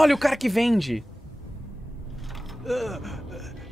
Olha o cara que vende.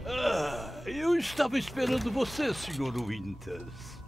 Ah, eu estava esperando você, Sr. Winters.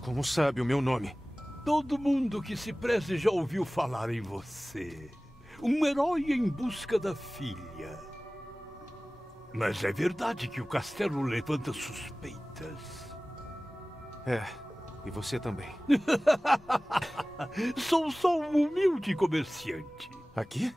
Como sabe o meu nome? Todo mundo que se preze já ouviu falar em você. Um herói em busca da filha. Mas é verdade que o castelo levanta suspeitas. É, e você também. Sou só um humilde comerciante. Aqui?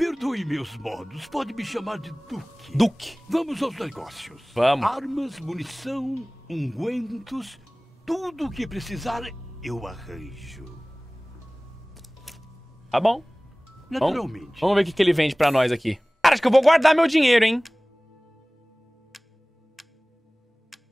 Perdoe meus modos, pode me chamar de Duque. Duque. Vamos aos negócios. Vamos. Armas, munição, ungüentos, tudo o que precisar eu arranjo. Tá bom. Naturalmente. Vamos ver o que, que ele vende pra nós aqui. Cara, acho que eu vou guardar meu dinheiro, hein?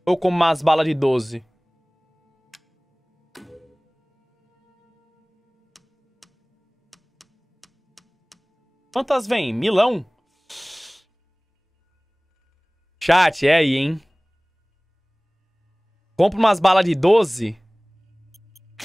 Ou como umas balas de 12. Quantas vem? Milão? Chat, é aí, hein? Compra umas balas de 12.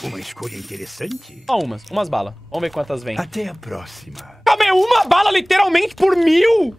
Uma escolha interessante. Só umas, umas balas. Vamos ver quantas vem. Até a próxima. Calma aí, uma bala literalmente por mil?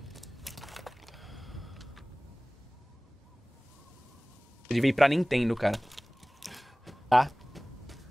Ele veio pra Nintendo, cara. Tá?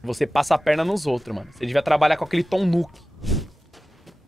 Você passa a perna nos outros, mano. Você devia trabalhar com aquele Tom Nook.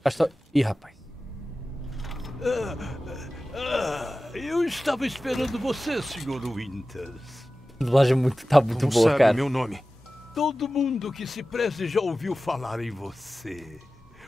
Acho que... Ih, rapaz. Ah, eu estava esperando você, Sr. Winters. A dublagem muito, tá muito Como boa, sabe cara. meu nome? Todo mundo que se preze já ouviu falar em você.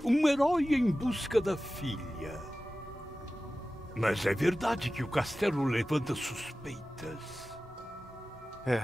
Um herói em busca da filha. Mas é verdade que o castelo levanta suspeitas. É,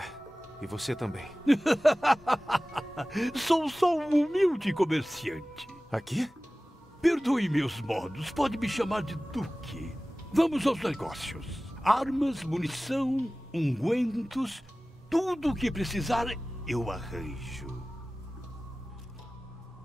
e você também. Sou só um humilde comerciante. Aqui? Perdoe meus modos, pode me chamar de Duque. Vamos aos negócios. Armas, munição, ungüentos, tudo o que precisar eu arranjo.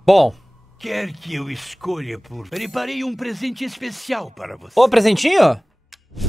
Bom. Quer que eu escolha por. Preparei um presente especial para você. Ô, presentinho?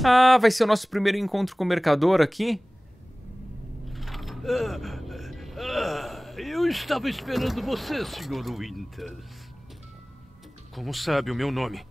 Ah, vai ser o nosso primeiro encontro com o mercador aqui? Ah, eu estava esperando você, Sr. Winters. Como sabe o meu nome?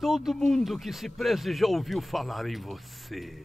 Todo mundo que se preze já ouviu falar em você.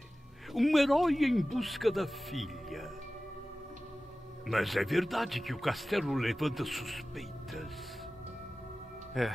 Um herói em busca da filha. Mas é verdade que o castelo levanta suspeitas. É,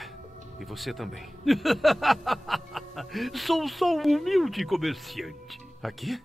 e você também. Sou só um humilde comerciante. Aqui?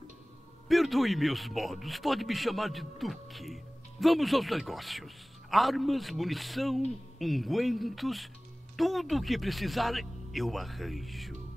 Perdoe meus modos, pode me chamar de Duque. Vamos aos negócios. Armas, munição, ungüentos, tudo o que precisar eu arranjo.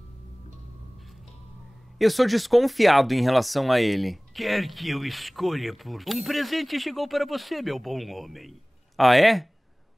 Eu sou desconfiado em relação a ele. Quer que eu escolha por. Um presente chegou para você, meu bom homem. Ah, é?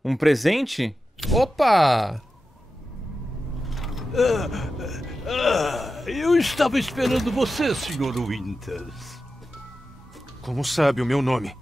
Um presente? Opa! Ah, eu estava esperando você, Sr. Winters. Como sabe o meu nome?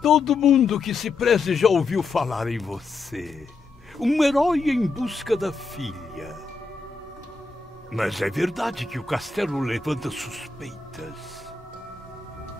Todo mundo que se preze já ouviu falar em você. Um herói em busca da filha. Mas é verdade que o castelo levanta suspeitas.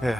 É,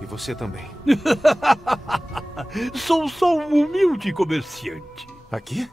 e você também. Sou só um humilde comerciante. Aqui?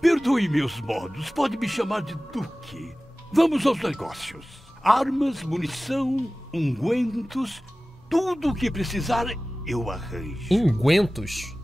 Perdoe meus modos, pode me chamar de Duque. Vamos aos negócios. Armas, munição, ungüentos, tudo o que precisar eu arranjo. Ungüentos?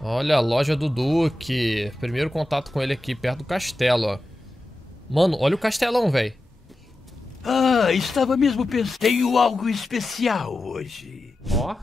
Olha a loja do Duque. Primeiro contato com ele aqui, perto do castelo, ó. Mano, olha o castelão, velho. Ah, estava mesmo pensando. Tenho algo especial hoje. Ó.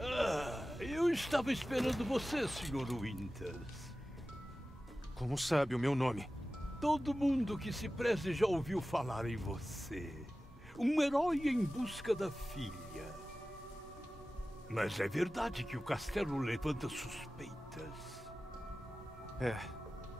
Ah, eu estava esperando você, Sr. Winters. Como sabe o meu nome? Todo mundo que se preze já ouviu falar em você. Um herói em busca da filha. Mas é verdade que o castelo levanta suspeitas. É,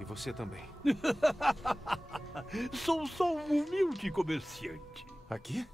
e você também. Sou só um humilde comerciante. Aqui?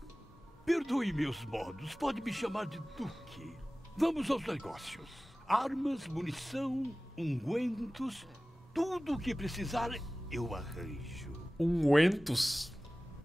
Perdoe meus modos, pode me chamar de Duque. Vamos aos negócios. Armas, munição, ungüentos, tudo o que precisar eu arranjo. Ungüentos?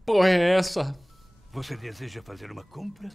Porra é essa? Você deseja fazer uma compra?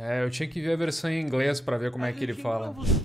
É, eu tinha que ver a versão em inglês pra ver como é que ele fala. novos-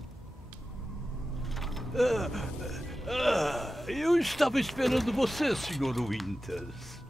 Ah, eu estava esperando você, Sr. Winters.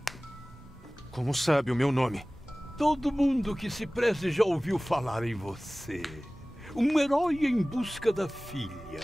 Como sabe o meu nome? Todo mundo que se preze já ouviu falar em você. Um herói em busca da filha.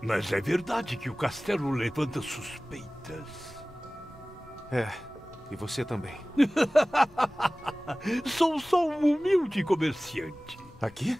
Mas é verdade que o castelo levanta suspeitas. É, e você também. Sou só um humilde comerciante. Aqui?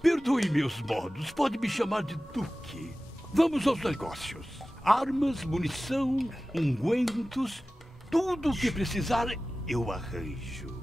Perdoe meus modos, pode me chamar de Duque. Vamos aos negócios. Armas, munição, ungüentos, tudo o que precisar eu arranjo.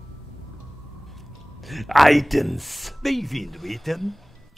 Items. Bem-vindo, Ethan.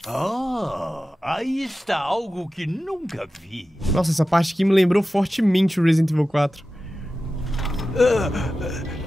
Ah, aí está algo que nunca vi. Nossa, essa parte aqui me lembrou fortemente o Resident Evil 4.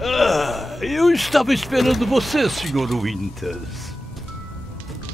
Ah, eu estava esperando você, Sr. Winters.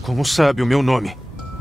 Como sabe o meu nome?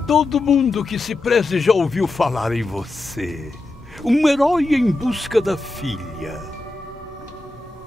Todo mundo que se preze já ouviu falar em você. Um herói em busca da filha.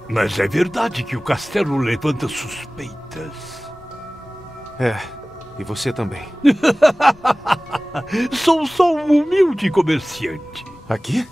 Mas é verdade que o castelo levanta suspeitas. É, e você também. Sou só um humilde comerciante. Aqui?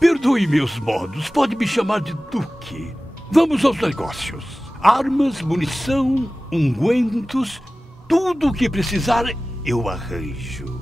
Perdoe meus modos, pode me chamar de Duque. Vamos aos negócios. Armas, munição, ungüentos, tudo o que precisar eu arranjo.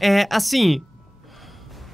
É, assim.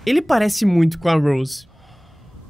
Ele parece muito com a Rose.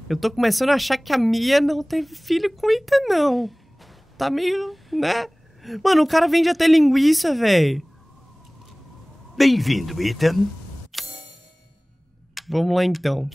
Eu tô começando a achar que a Mia não teve filho com o Ethan, não. Tá meio, né? Mano, o cara vende até linguiça, velho. Bem-vindo, Ethan. Vamos lá então.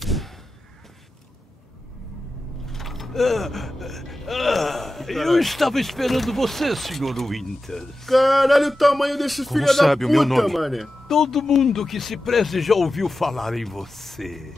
Eu estava esperando você, Sr. Winters. Caralho, o tamanho desse Como filho da sabe o meu puta, nome? mané. Todo mundo que se preze já ouviu falar em você.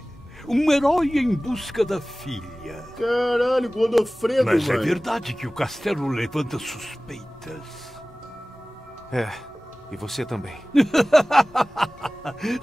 Um herói em busca da filha. Caralho, Godofredo, Mas é mano. verdade que o castelo levanta suspeitas. É, e você também.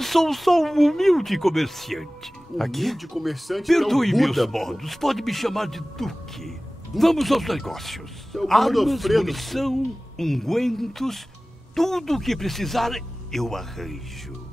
Sou só um humilde comerciante. Aqui? Humilde comerciante Perdoe é um meus modos, pode me chamar de Duque. Vamos aos negócios. Seu Armas, Godofredo. munição, ungüentos, tudo o que precisar eu arranjo.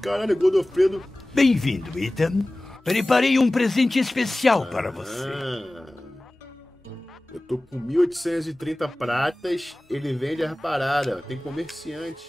Caralho, Godofredo. Bem-vindo, Ethan. Preparei um presente especial para você. Eu tô com 1.830 pratas, ele vende as paradas, tem comerciante.